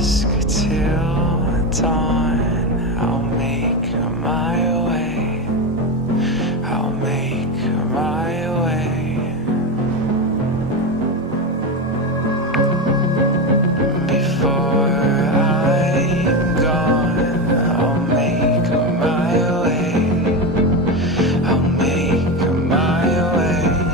dusk till dawn.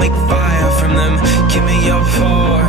Make fire from them. Give me your pour,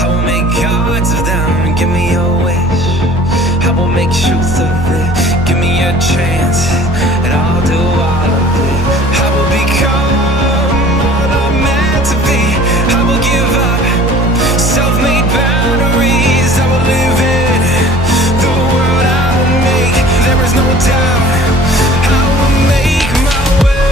I will make gods of them. Give me your wish, I will make truth of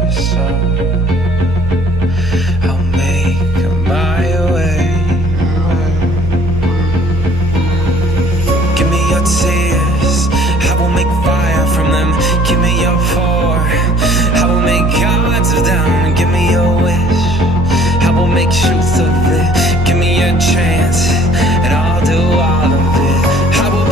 myself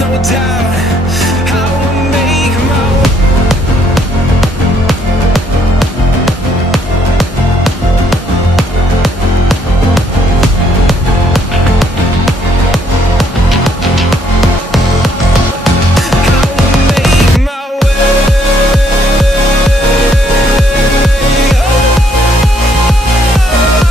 no doubt